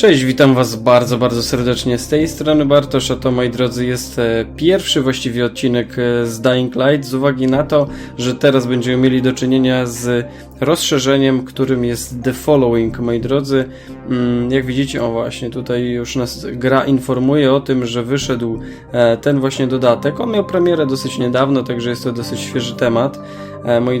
Cześć, witam was bardzo, bardzo serdecznie. Z tej strony Bartosz, a to moi drodzy jest e, pierwszy właściwie odcinek e, z Dying Light z uwagi na to, że teraz będziemy mieli do czynienia z rozszerzeniem, którym jest The Following, moi drodzy. Mm, Jak widzicie, o właśnie, tutaj już nas gra informuje o tym, że wyszedł e, ten właśnie dodatek. On miał premierę dosyć niedawno, także jest to dosyć świeży temat. E, moi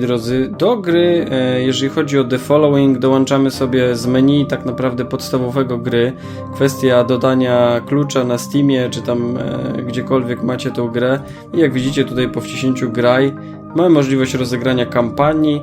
drodzy, do gry, e, jeżeli chodzi o The Following, dołączamy sobie z menu tak naprawdę podstawowego gry. Kwestia dodania klucza na Steamie, czy tam e, gdziekolwiek macie tą grę. I jak widzicie tutaj po wciśnięciu graj, mamy możliwość rozegrania kampanii,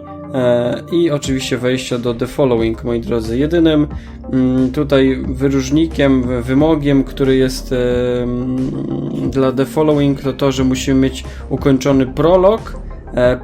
i oczywiście wejścia do The Following, moi drodzy. Jedynym mm, tutaj wyróżnikiem, wymogiem, który jest mm, dla The Following, to to, że musimy mieć ukończony prolog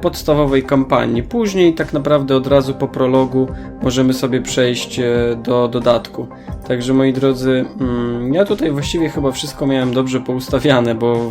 podstawowej kampanii. Później, tak naprawdę od razu po prologu, możemy sobie przejść e, do dodatku. Także moi drodzy, mm, ja tutaj właściwie chyba wszystko miałem dobrze poustawiane, bo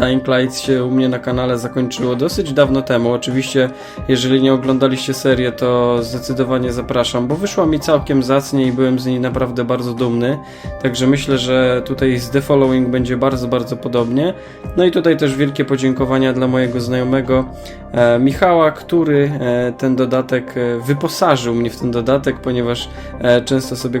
Dying Light się u mnie na kanale zakończyło dosyć dawno temu. Oczywiście, jeżeli nie oglądaliście serię, to zdecydowanie zapraszam, bo wyszła mi całkiem zacnie i byłem z niej naprawdę bardzo dumny. Także myślę, że tutaj z The Following będzie bardzo, bardzo podobnie. No i tutaj też wielkie podziękowania dla mojego znajomego e, Michała, który e, ten dodatek e, wyposażył mnie w ten dodatek, ponieważ e, często sobie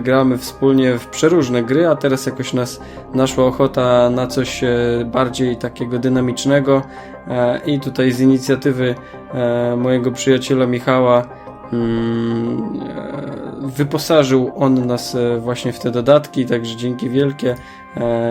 gramy wspólnie w przeróżne gry, a teraz jakoś nas naszła ochota na coś e, bardziej takiego dynamicznego e, i tutaj z inicjatywy e, mojego przyjaciela Michała mm, e, wyposażył on nas właśnie w te dodatki, także dzięki wielkie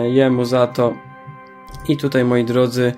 jemu za to. I tutaj moi drodzy,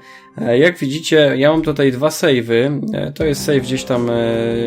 jak widzicie, ja mam tutaj dwa savey. To jest save gdzieś tam,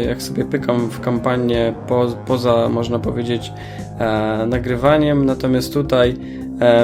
jak sobie pykam w kampanię po, poza, można powiedzieć, nagrywaniem. Natomiast tutaj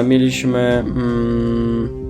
mieliśmy mm,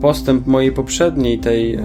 postęp mojej poprzedniej tej e,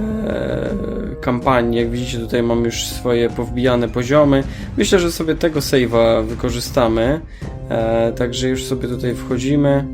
kampanii. Jak widzicie, tutaj mam już swoje powbijane poziomy. Myślę, że sobie tego save'a wykorzystamy. E, także już sobie tutaj wchodzimy.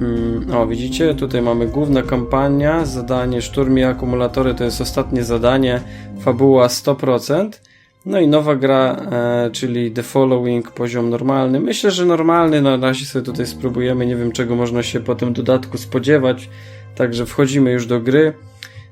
Mm, O, widzicie, tutaj mamy główna kampania, zadanie szturmie akumulatory, to jest ostatnie zadanie, fabuła 100%. No i nowa gra, e, czyli The Following, poziom normalny. Myślę, że normalny, na razie sobie tutaj spróbujemy, nie wiem czego można się po tym dodatku spodziewać. Także wchodzimy już do gry.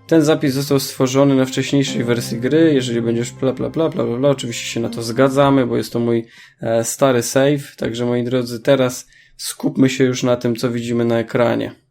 Ten zapis został stworzony na wcześniejszej wersji gry. Jeżeli będziesz bla bla bla bla bla, oczywiście się na to zgadzamy, bo jest to mój e, stary save. Także moi drodzy, teraz skupmy się już na tym, co widzimy na ekranie.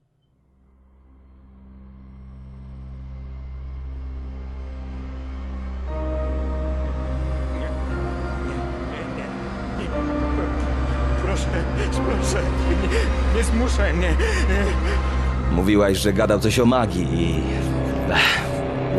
Mówiłaś, że gadał coś o magii i... Ech,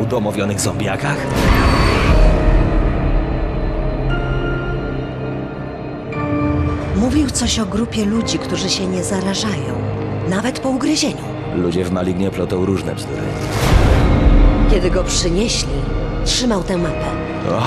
udomowionych zombiakach? Mówił coś o grupie ludzi, którzy się nie zarażają, nawet po ugryzieniu. Ludzie w Malignie plotą różne bzdury. Kiedy go przynieśli, trzymał tę mapę. O,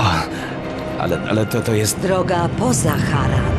ale, ale to, to jest... Droga poza Haran.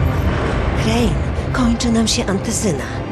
Crane, kończy nam się antyzyna.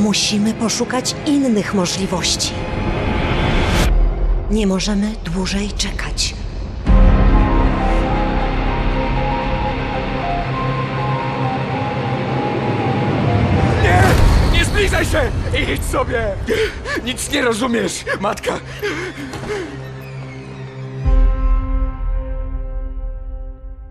Musimy poszukać innych możliwości. Nie możemy dłużej czekać. nie, nie zbliżaj się! Idź sobie! Nic nie rozumiesz, matka.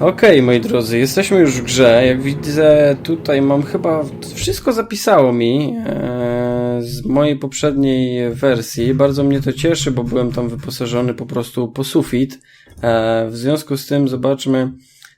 Okej, moi drodzy, jesteśmy już w grze. Jak widzę, tutaj mam chyba wszystko zapisało mi e, z mojej poprzedniej wersji. Bardzo mnie to cieszy, bo byłem tam wyposażony po prostu po sufit. E, w związku z tym zobaczmy,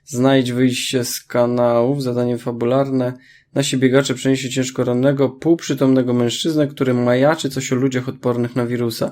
znajdź wyjście z kanałów, zadanie fabularne. Nasi biegacze przenieśli ciężko rannego, półprzytomnego mężczyznę, który majaczy coś o ludziach odpornych na wirusa.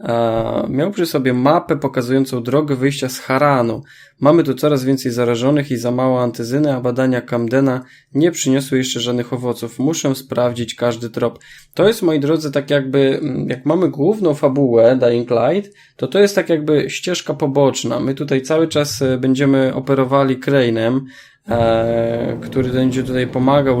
E, miał przy sobie mapę pokazującą drogę wyjścia z Haranu. Mamy tu coraz więcej zarażonych i za mało antyzyny, a badania Camdena nie przyniosły jeszcze żadnych owoców. Muszę sprawdzić każdy trop. To jest, moi drodzy, tak jakby, mm, jak mamy główną fabułę Dying Light, to to jest tak jakby ścieżka poboczna. My tutaj cały czas e, będziemy operowali Crane'em, e, który będzie tutaj pomagał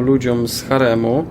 ludziom z haremu.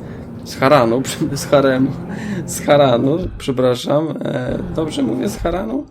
Z Haranu, z Haremu, z Haranu, przepraszam. E, dobrze mówię z Haranu?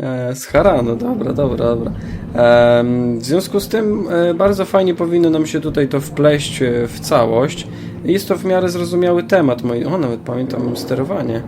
E, z Haranu, dobra, dobra, dobra. Em, w związku z tym e, bardzo fajnie powinno nam się tutaj to wpleść e, w całość. Jest to w miarę zrozumiały temat. Moi... O, nawet pamiętam sterowanie.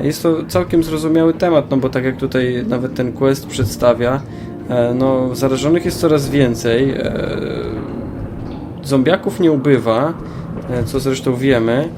Jest to całkiem zrozumiały temat, no bo tak jak tutaj nawet ten quest przedstawia, e, no zarażonych jest coraz więcej. E, zombiaków nie ubywa, e, co zresztą wiemy.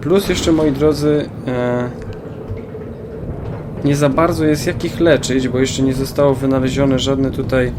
Plus jeszcze, moi drodzy, e, nie za bardzo jest jak ich leczyć, bo jeszcze nie zostało wynalezione żadne tutaj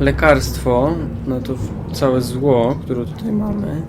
lekarstwo na to całe zło, które tutaj mamy.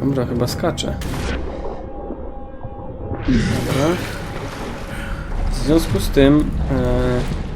Dobra, chyba skacze. Dobra. W związku z tym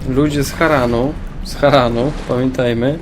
e, ludzie z Haranu, z Haranu, pamiętajmy,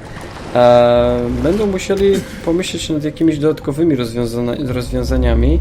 e, będą musieli pomyśleć nad jakimiś dodatkowymi rozwiązaniami.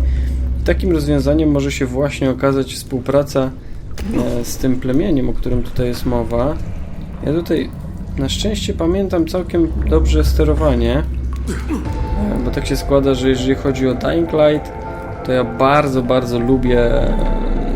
Takim rozwiązaniem może się właśnie okazać współpraca e, z tym plemieniem, o którym tutaj jest mowa. Ja tutaj na szczęście pamiętam całkiem dobrze sterowanie, e, bo tak się składa, że jeżeli chodzi o Dying Light, to ja bardzo, bardzo lubię e,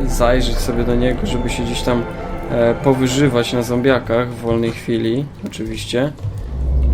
zajrzeć sobie do niego, żeby się gdzieś tam e, powyżywać na zombiakach w wolnej chwili, oczywiście.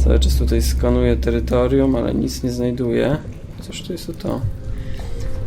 Cały czas tutaj skanuję terytorium, ale nic nie znajduję. Cóż to jest to to?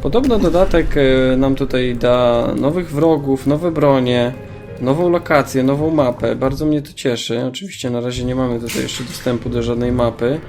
Podobno dodatek e, nam tutaj da nowych wrogów, nowe bronie, nową lokację, nową mapę. Bardzo mnie to cieszy. Oczywiście na razie nie mamy tutaj jeszcze dostępu do żadnej mapy.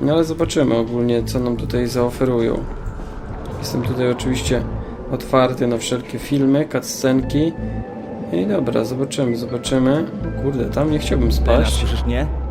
No ale zobaczymy ogólnie, co nam tutaj zaoferują. Jestem tutaj oczywiście otwarty na wszelkie filmy, cutscenki. I dobra, zobaczymy, zobaczymy. O kurde, tam nie chciałbym spaść. słyszysz mnie?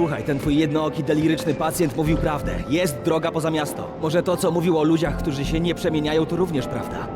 Słuchaj, ten twój jednooki, deliryczny pacjent mówił prawdę. Jest droga poza miasto. Może to, co mówił o ludziach, którzy się nie przemieniają, to również prawda.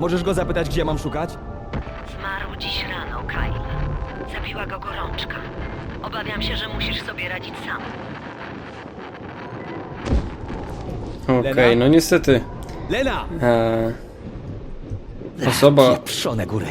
Możesz go zapytać, gdzie mam szukać? Zmarł dziś rano, Kyle. Zabiła go gorączka. Obawiam się, że musisz sobie radzić sam. Okej, Lena? no niestety. Lena! E, osoba, Pieprzone góry.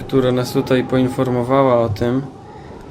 która nas tutaj poinformowała o tym.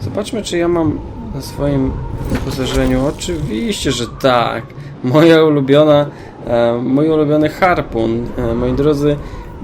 Zobaczmy, czy ja mam na swoim wyposażeniu. Oczywiście, że tak. Moja ulubiona, e, mój ulubiony harpun. E, moi drodzy,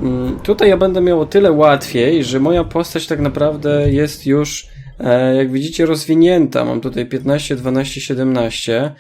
mm, tutaj ja będę miał o tyle łatwiej, że moja postać tak naprawdę jest już, e, jak widzicie, rozwinięta. Mam tutaj 15, 12, 17.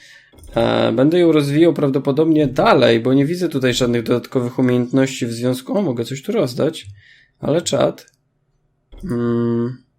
E, Będę ją rozwijał prawdopodobnie dalej, bo nie widzę tutaj żadnych dodatkowych umiejętności w związku. O, mogę coś tu rozdać, ale czat. Mm.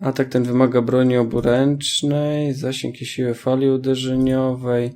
Atak ten wymaga broni oburęcznej, zasięg i siłę fali uderzeniowej.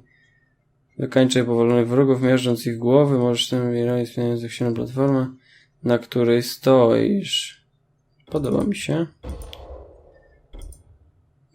Wykańczaj powolonych wrogów, miażdżąc ich głowy. Możesz tym wybierać zmieniających się na platformę, na której stoisz. Podoba mi się.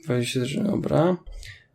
23, dobra.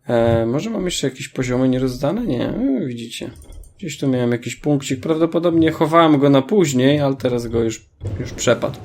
E, może mam jeszcze jakieś poziomy nierozdane? Nie, widzicie. Gdzieś tu miałem jakiś punkcik. Prawdopodobnie chowałem go na później, ale teraz go już, już przepadł.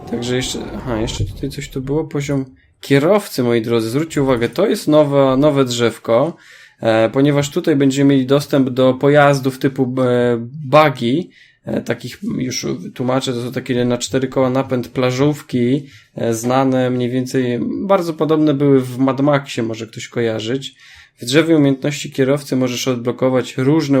Także jeszcze, aha, jeszcze tutaj coś tu było. Poziom kierowcy, moi drodzy. Zwróćcie uwagę, to jest nowe, nowe drzewko, e, ponieważ tutaj będziemy mieli dostęp do pojazdów typu e, buggy, e, takich już tłumaczę, to są takie na cztery koła napęd plażówki, e, znane mniej więcej, bardzo podobne były w Mad Maxie, może ktoś kojarzyć. W drzewie umiejętności kierowcy możesz odblokować różne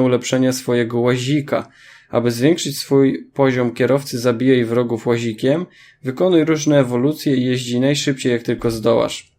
ulepszenia swojego łazika. Aby zwiększyć swój poziom kierowcy, zabijaj wrogów łazikiem, wykonuj różne ewolucje i jeździ najszybciej jak tylko zdołasz.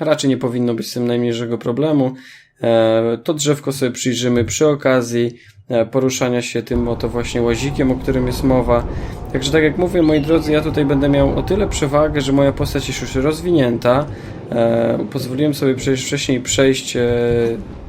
Raczej nie powinno być z tym najmniejszego problemu. E, To drzewko sobie przyjrzymy przy okazji e, poruszania się tym oto właśnie łazikiem, o którym jest mowa. Także tak jak mówię, moi drodzy, ja tutaj będę miał o tyle przewagę, że moja postać jest już rozwinięta. E, Pozwoliłem sobie przejść, wcześniej przejść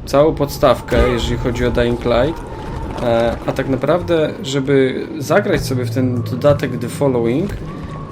całą podstawkę, jeżeli chodzi o Dying Light. E, A tak naprawdę, żeby zagrać sobie w ten dodatek The Following,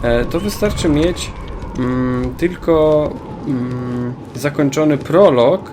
e, to wystarczy mieć mm, tylko mm, zakończony prolog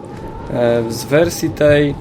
e, z wersji tej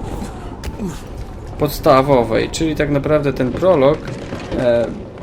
podstawowej, czyli tak naprawdę ten prolog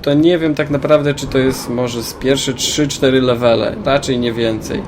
to nie wiem tak naprawdę czy to jest może z pierwsze 3-4 levele, raczej nie więcej.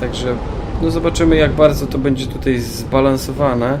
Także no zobaczymy jak bardzo to będzie tutaj zbalansowane.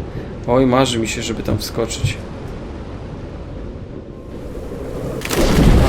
Oj, marzy mi się, żeby tam wskoczyć.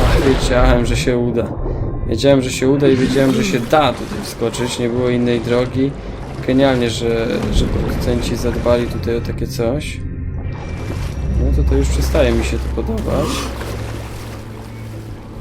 Ach, wiedziałem, że się uda. Wiedziałem, że się uda i wiedziałem, że się da tutaj wskoczyć. Nie było innej drogi. Genialnie, że, że producenci zadbali tutaj o takie coś. No to to już przestaje mi się to podobać.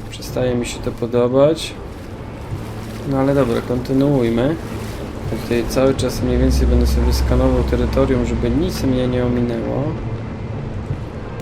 Przestaje mi się to podobać. No ale dobra, kontynuujmy. Tutaj cały czas mniej więcej będę sobie skanował terytorium, żeby nic mnie nie ominęło.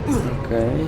Okej.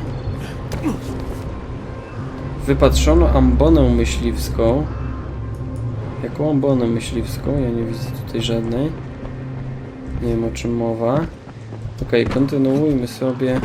Wypatrzono ambonę myśliwską. Jaką ambonę myśliwską? Ja nie widzę tutaj żadnej. Nie wiem o czym mowa. Okej, kontynuujmy sobie.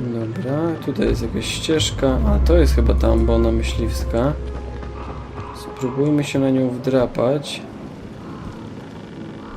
Dobra, tutaj jest jakaś ścieżka. A, to jest chyba ta ambona myśliwska. Spróbujmy się na nią wdrapać.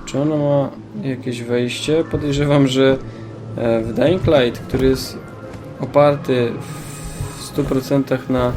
Czy ona ma jakieś wejście? Podejrzewam, że e, w Dying Light, który jest oparty w 100% na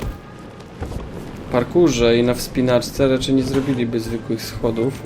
parkurze i na wspinaczce, raczej nie zrobiliby zwykłych schodów.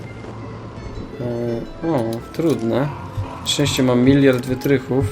E, O, trudne. Szczęście mam miliard wytrychów.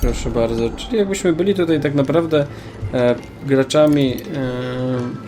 Proszę bardzo. Czyli jakbyśmy byli tutaj tak naprawdę e, graczami e,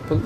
po,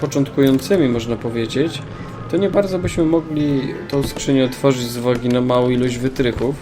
początkującymi, można powiedzieć, to nie bardzo byśmy mogli tą skrzynię otworzyć z uwagi na małą ilość wytrychów.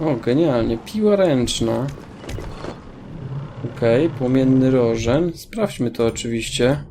O, genialnie. Piła ręczna. Okej, płomienny rożen. Sprawdźmy to oczywiście.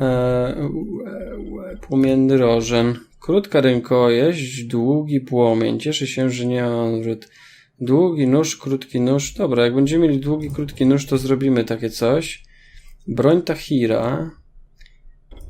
Eee, łe- płomienny rożen. Krótka rękojeść, długi płomień. Cieszę się, że nie mam odwrót. Długi nóż, krótki nóż. Dobra, jak będziemy mieli długi, krótki nóż, to zrobimy takie coś. Broń Tahira.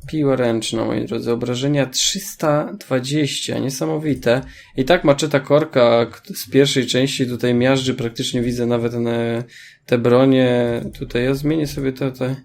Piła ręczna, moi drodzy. Obrażenia 320. Niesamowite. I tak maczeta korka z pierwszej części tutaj miażdży. Praktycznie widzę nawet na te bronie. Tutaj ja zmienię sobie to tutaj.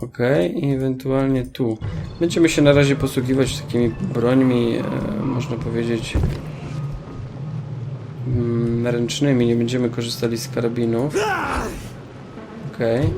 Ok, i ewentualnie tu. Będziemy się na razie posługiwać takimi brońmi, e, można powiedzieć, mm, ręcznymi. Nie będziemy korzystali z karabinów. Okej.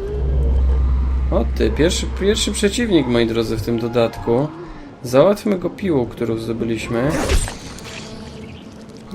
O ty, pierwszy, pierwszy przeciwnik, moi drodzy, w tym dodatku. Załatwmy go piłą, którą zdobyliśmy.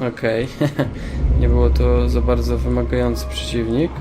Okej. Nie było to za bardzo wymagający przeciwnik.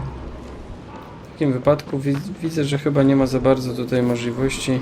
W takim wypadku wi widzę, że chyba nie ma za bardzo tutaj możliwości.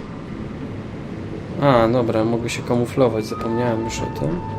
A, dobra, mogę się kamuflować, zapomniałem już o tym.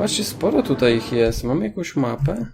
Patrzcie, sporo tutaj ich jest. Mam jakąś mapę?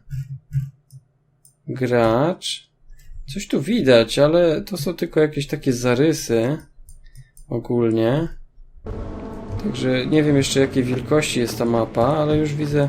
Gracz. Coś tu widać, ale to są tylko jakieś takie zarysy. Ogólnie. Także nie wiem jeszcze jakiej wielkości jest ta mapa, ale już widzę,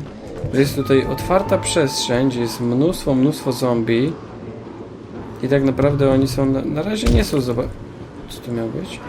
że jest tutaj otwarta przestrzeń, gdzie jest mnóstwo, mnóstwo zombie. I tak naprawdę oni są, na, na razie nie są. Co to miał być?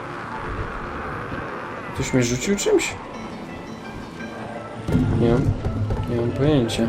Ktoś mnie rzucił czymś? Nie mam, nie mam pojęcia.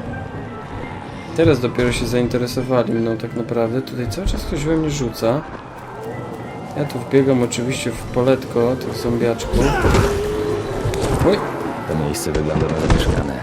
Teraz dopiero się zainteresowali mną tak naprawdę. Tutaj cały czas ktoś we mnie rzuca. Ja tu wbiegam oczywiście w poletko tych zombiaczków. Oj, To miejsce wygląda na zamieszkane.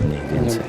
Mniej więcej.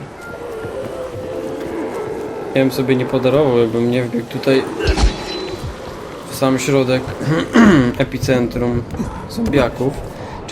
Ja bym sobie nie podarował, jakbym nie wbiegł tutaj w sam środek epicentrum zombiaków.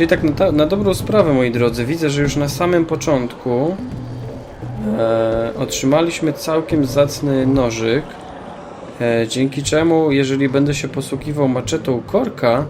Czyli tak na, na dobrą sprawę, moi drodzy, widzę, że już na samym początku e, otrzymaliśmy całkiem zacny nożyk, e, dzięki czemu, jeżeli będę się posługiwał maczetą korka,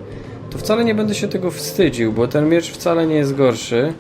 to wcale nie będę się tego wstydził, bo ten miecz wcale nie jest gorszy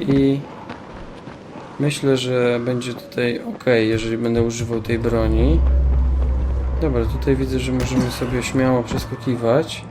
i Myślę, że będzie tutaj ok, jeżeli będę używał tej broni. Dobra, tutaj widzę, że możemy sobie śmiało przeskakiwać.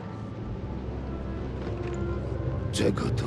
Czego tu?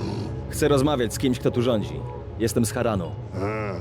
Chcę rozmawiać z kimś, kto tu rządzi. Jestem z Haranu. A,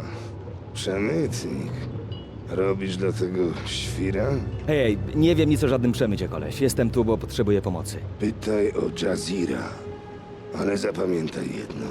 przemytnik. Robisz do tego świra? Hej, hej, nie wiem nic o żadnym przemycie, koleś. Jestem tu, bo potrzebuję pomocy. Pytaj o Jazira. Ale zapamiętaj jedno.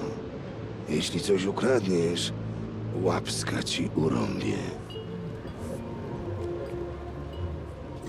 Jeśli coś ukradniesz, łapska ci urąbie.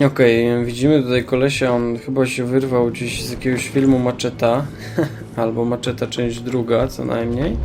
Okej, widzimy tutaj kolesia, on chyba się wyrwał gdzieś z jakiegoś filmu Macheta, albo Macheta część druga co najmniej.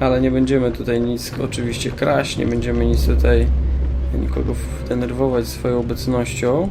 Ale nie będziemy tutaj nic oczywiście kraść, nie będziemy nic tutaj nikogo denerwować swoją obecnością.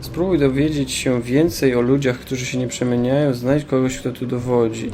Spróbuj dowiedzieć się więcej o ludziach, którzy się nie przemieniają, znajdź kogoś, kto tu dowodzi.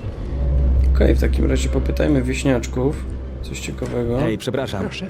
Okej, w takim razie popytajmy wieśniaczków. Coś ciekawego. Hej, przepraszam. Proszę,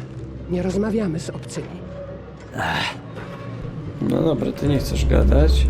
nie rozmawiamy z obcymi. No dobra, ty nie chcesz gadać.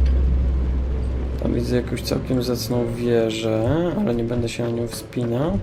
Tam widzę jakąś całkiem zacną wieżę, ale nie będę się na nią wspinał.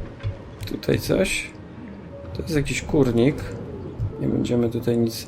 Tutaj coś. To jest jakiś kurnik. Nie będziemy tutaj nic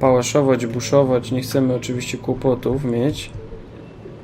pałaszować, buszować. Nie chcemy oczywiście kłopotów mieć.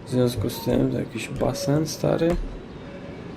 W związku z tym, to jakiś basen stary.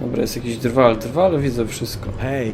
Dobra, jest jakiś drwal. Drwal widzę wszystko. Hej,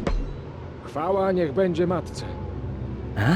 Chwała niech będzie matce. a?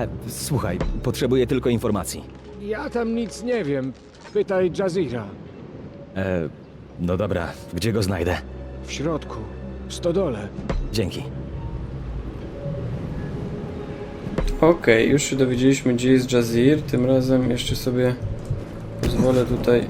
E, słuchaj, potrzebuję tylko informacji. Ja tam nic nie wiem. Pytaj Jazira. E, no dobra, gdzie go znajdę? W środku. W stodole. Dzięki. Okej, już się dowiedzieliśmy, gdzie jest Jazir. Tym razem jeszcze sobie pozwolę tutaj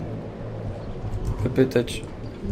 wypytać.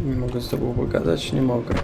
Nie mogę z tobą pogadać? Nie mogę.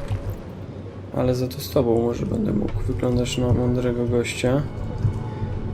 Ale za to z tobą może będę mógł. Wyglądasz na mądrego gościa.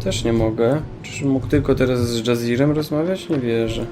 Też nie mogę. Czyżbym mógł tylko teraz z Jazirem rozmawiać? Nie wierzę.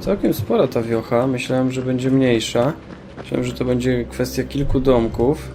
Całkiem spora ta wiocha. Myślałem, że będzie mniejsza. Myślałem, że to będzie kwestia kilku domków.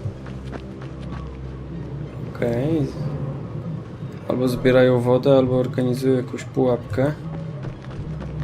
Okej. Albo zbierają wodę, albo organizują jakąś pułapkę.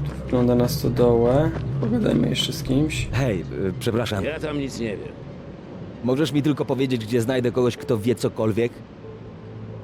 Tu wygląda na stodołę. Pogadajmy jeszcze z kimś. Hej, e, przepraszam. Ja tam nic nie wiem. Możesz mi tylko powiedzieć, gdzie znajdę kogoś, kto wie cokolwiek?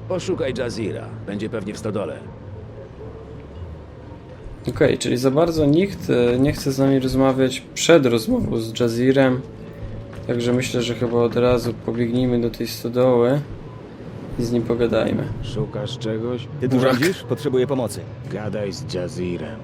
Poszukaj Jazira. Będzie pewnie w stodole. Okej, czyli za bardzo nikt e, nie chce z nami rozmawiać przed rozmową z Jazirem. Także myślę, że chyba od razu pobiegnijmy do tej stodoły i z nim pogadajmy. Szukasz czegoś? Ty tu rządzisz? Potrzebuję pomocy. Gadaj z Jazirem.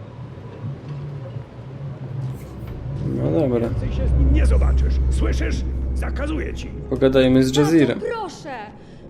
No dobra, Ty się z nim nie zobaczysz. Słyszysz? Zakazuję ci. pogadajmy z Jazirem. Tato, proszę!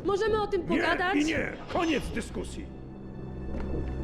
Możemy o tym pogadać? Nie i nie. Koniec dyskusji.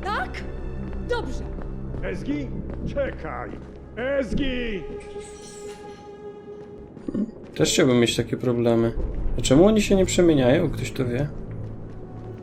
Tak? Dobrze. Ezgi? Czekaj. Ezgi! Też chciałbym mieć takie problemy. A czemu oni się nie przemieniają? Ktoś to wie?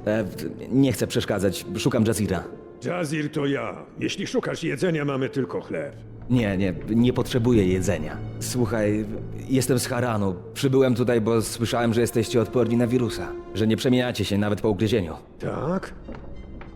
E, nie chcę przeszkadzać, szukam Jazira. Jazir to ja. Jeśli szukasz jedzenia, mamy tylko chleb. Nie, nie, nie potrzebuję jedzenia. Słuchaj, jestem z Haranu. Przybyłem tutaj, bo słyszałem, że jesteście odporni na wirusa. Że nie przemieniacie się nawet po ugryzieniu. Tak?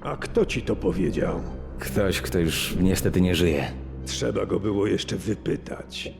A kto ci to powiedział? Ktoś, kto już niestety nie żyje. Trzeba go było jeszcze wypytać.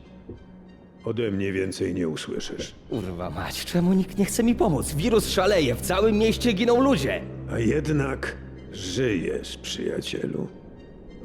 Ode mnie więcej nie usłyszysz. Kurwa mać, czemu nikt nie chce mi pomóc? Wirus szaleje, w całym mieście giną ludzie. A jednak żyjesz, przyjacielu.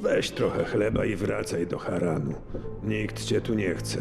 Weź trochę chleba i wracaj do Haranu. Nikt cię tu nie chce.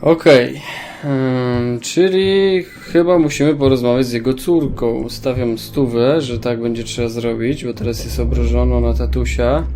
Okej, Ym, czyli chyba musimy porozmawiać z jego córką. Stawiam stówę, że tak będzie trzeba zrobić, bo teraz jest obrażona na tatusia.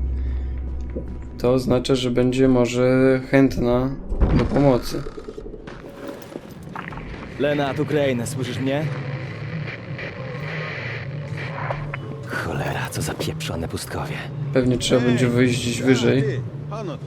To oznacza, że będzie może chętna do pomocy. Lena, tu Crane, słyszysz mnie? Co za pieprzone pustkowie. Pewnie trzeba będzie wyjść gdzieś wyżej. Ano tu.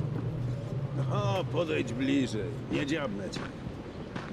O, podejdź bliżej. Nie dziabnę cię.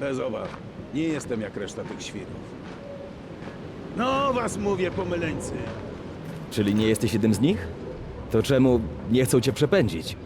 Bez obaw. Nie jestem jak reszta tych świrów. No, was mówię, pomyleńcy. Czyli nie jesteś jednym z nich? To czemu nie chcą cię przepędzić?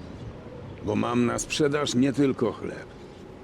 Bo mam na sprzedaż nie tylko chleb.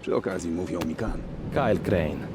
Przy okazji mówią mi kan. Kyle Crane.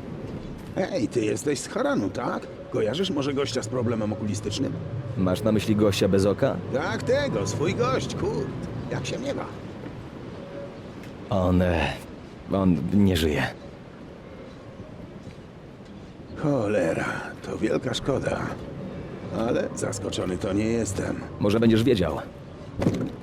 Ej, ty jesteś z Haranu, tak? Kojarzysz może gościa z problemem okulistycznym? Masz na myśli gościa bez oka? Tak, tego, swój gość, kurt. Jak się miewa? On... E, on nie żyje. Cholera, to wielka szkoda. Ale zaskoczony to nie jestem. Może będziesz wiedział.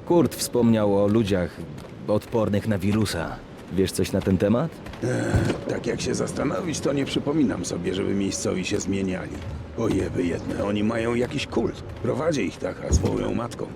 Kurt wspomniał o ludziach odpornych na wirusa. Wiesz coś na ten temat? Tak jak się zastanowić, to nie przypominam sobie, żeby miejscowi się zmieniali. Ojeby jedne, oni mają jakiś kult. Prowadzi ich taka, zwołują matką.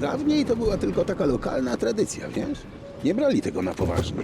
Dawniej to była tylko taka lokalna tradycja, wiesz? Nie brali tego na poważnie.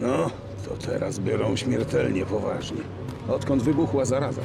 No, to teraz biorą śmiertelnie poważnie. Odkąd wybuchła zaraza.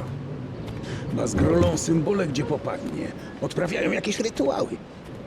Ma zgrolą symbole, gdzie popadnie. Odprawiają jakieś rytuały.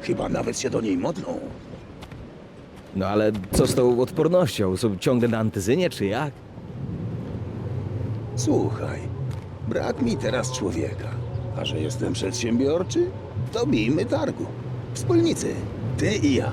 Chyba nawet się do niej modlą. No ale co z tą odpornością? Są ciągle na antyzynie, czy jak? Słuchaj, brak mi teraz człowieka. A że jestem przedsiębiorczy, to bijmy targu. Wspólnicy, ty i ja.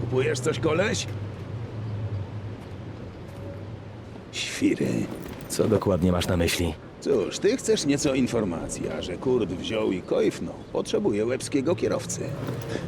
Kupujesz coś, koleś? Świry. Co dokładnie masz na myśli? Cóż, ty chcesz nieco informacji, a że kurd wziął i kojfnął, potrzebuje łebskiego kierowcy.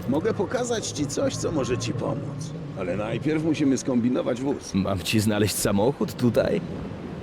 Mogę pokazać ci coś, co może ci pomóc. Ale najpierw musimy skombinować wóz. Mam ci znaleźć samochód tutaj?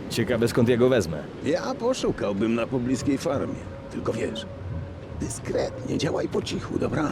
Ciekawe skąd ja go wezmę. Ja poszukałbym na pobliskiej farmie. Tylko wiesz, dyskretnie, działaj po cichu, dobra?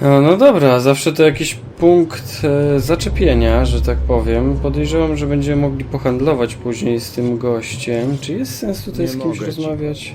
No, no dobra, zawsze to jakiś punkt e, zaczepienia, że tak powiem. Podejrzewam, że będziemy mogli pohandlować później z tym gościem. Czy jest sens tutaj Nie z kimś mogę ci rozmawiać?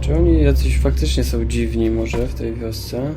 Czy oni jacyś faktycznie są dziwni może w tej wiosce?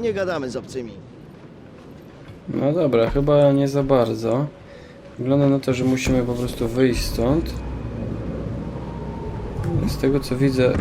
Nie gadamy z obcymi. No dobra, chyba nie za bardzo. Wygląda na to, że musimy po prostu wyjść stąd. Z tego co widzę,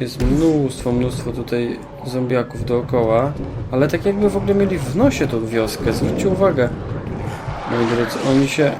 jest mnóstwo, mnóstwo tutaj zombiaków dookoła. Ale tak jakby w ogóle mieli w nosie tą wioskę. Zwróćcie uwagę, moi drodzy, oni się...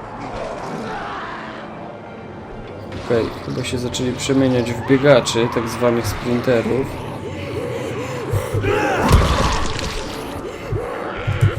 Okej, chyba się zaczęli przemieniać w biegaczy, tak zwanych sprinterów.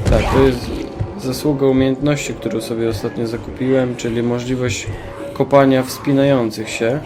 Tak, to jest zasługa umiejętności, którą sobie ostatnio zakupiłem, czyli możliwość kopania wspinających się.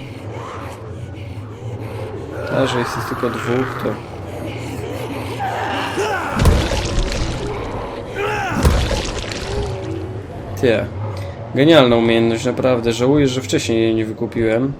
A że jest tylko dwóch, to... Tie. Genialna umiejętność, naprawdę. Żałuję, że wcześniej jej nie wykupiłem.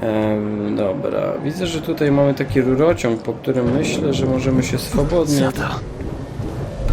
Em, dobra, widzę, że tutaj mamy taki rurociąg, po którym myślę, że możemy się swobodnie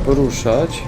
poruszać.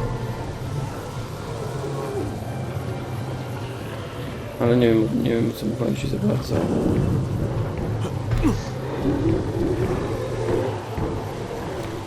Ale nie wiem, nie wiem co mi chodzi za bardzo.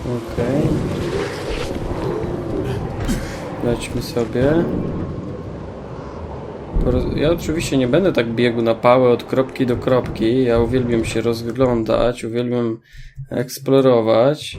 Okej. Lećmy sobie. Ja oczywiście nie będę tak biegł na pałę od kropki do kropki. Ja uwielbiam się rozglądać, uwielbiam eksplorować.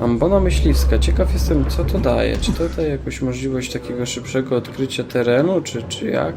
Ambona myśliwska. Ciekaw jestem, co to daje. Czy to daje jakąś możliwość takiego szybszego odkrycia terenu, czy, czy jak?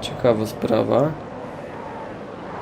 Ciekawa sprawa.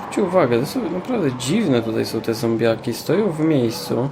Zwróćcie uwagę, to są naprawdę dziwne tutaj są te zombiaki. Stoją w miejscu,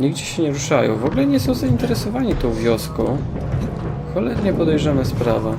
nigdzie się nie ruszają. W ogóle nie są zainteresowani tą wioską. Cholernie podejrzana sprawa.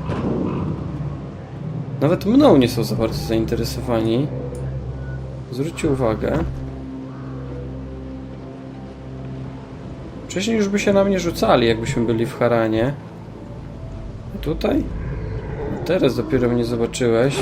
Nawet mną nie są za bardzo zainteresowani. Zwróćcie uwagę. Wcześniej już by się na mnie rzucali, jakbyśmy byli w Haranie. A tutaj? Teraz dopiero mnie zobaczyłeś.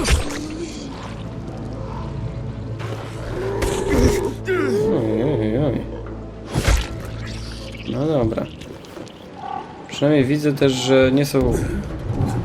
Przynajmniej widzę też, że nie są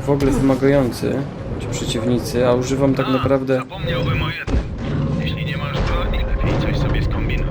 w ogóle wymagający ci przeciwnicy, a używam tak naprawdę... Zapomniałbym o jednym. Jeśli nie masz broni, lepiej coś sobie skombinuj.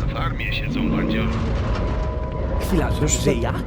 Na farmie siedzą bandziory. Chwila, że, jak?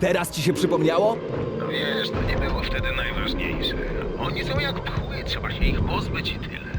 Teraz ci się przypomniało? No wiesz, to nie było wtedy najważniejsze. Oni są jak pchły, trzeba się ich pozbyć i tyle.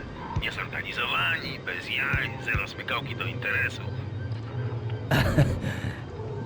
Niezorganizowani, bez jaj, zero smykałki do interesów.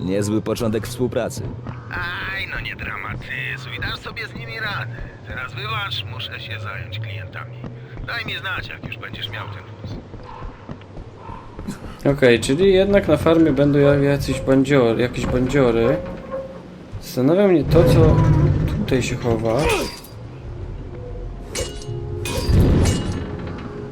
Niezły początek współpracy. Aj, no nie dramatyzuj, dasz sobie z nimi radę. Teraz wybacz, muszę się zająć klientami. Daj mi znać, jak już będziesz miał ten wóz. Okej, czyli jednak na farmie będą jacyś bandziory, jakieś bandziory. Zastanawia mnie to, co tutaj się chowa.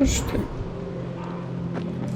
Noż ty.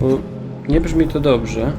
Bo nie brzmi to dobrze.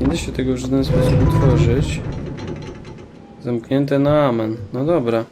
Nie da się tego w żaden sposób utworzyć. Zamknięte na amen. No dobra.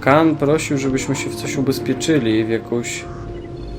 Kan prosił, żebyśmy się w coś ubezpieczyli, w jakąś...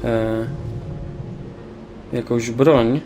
E, jakąś broń.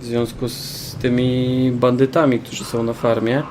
W związku z tymi bandytami, którzy są na farmie.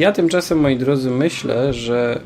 Ja tymczasem, moi drodzy, myślę, że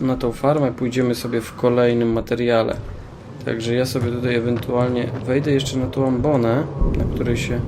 na tą farmę pójdziemy sobie w kolejnym materiale. Także ja sobie tutaj ewentualnie wejdę jeszcze na tą ambonę, na której się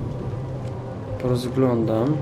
porozglądam.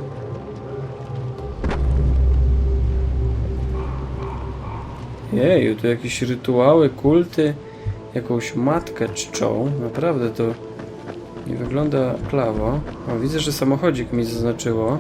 Jeju, tu jakieś rytuały, kulty, jakąś matkę czczą. Naprawdę to nie wygląda klawo. O, widzę, że samochodzik mi zaznaczyło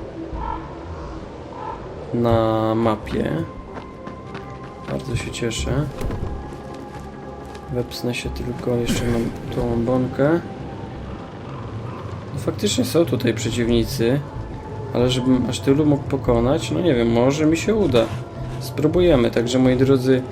na mapie. Bardzo się cieszę. Wepsnę się tylko jeszcze na tą ambonkę. No, faktycznie są tutaj przeciwnicy, ale żebym aż tylu mógł pokonać, no nie wiem, może mi się uda. Spróbujemy, także moi drodzy,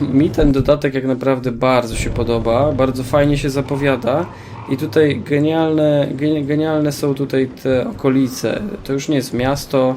mi ten dodatek jak naprawdę bardzo się podoba, bardzo fajnie się zapowiada i tutaj genialne, geni- genialne są tutaj te okolice. To już nie jest miasto,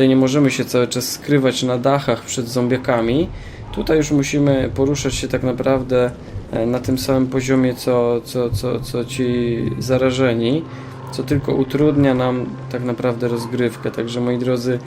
tutaj nie możemy się cały czas skrywać na dachach przed zombiakami. Tutaj już musimy poruszać się tak naprawdę e, na tym samym poziomie, co, co, co, co ci zarażeni, co tylko utrudnia nam tak naprawdę rozgrywkę. Także moi drodzy,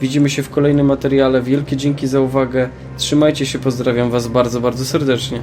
widzimy się w kolejnym materiale. Wielkie dzięki za uwagę. Trzymajcie się, pozdrawiam Was bardzo, bardzo serdecznie.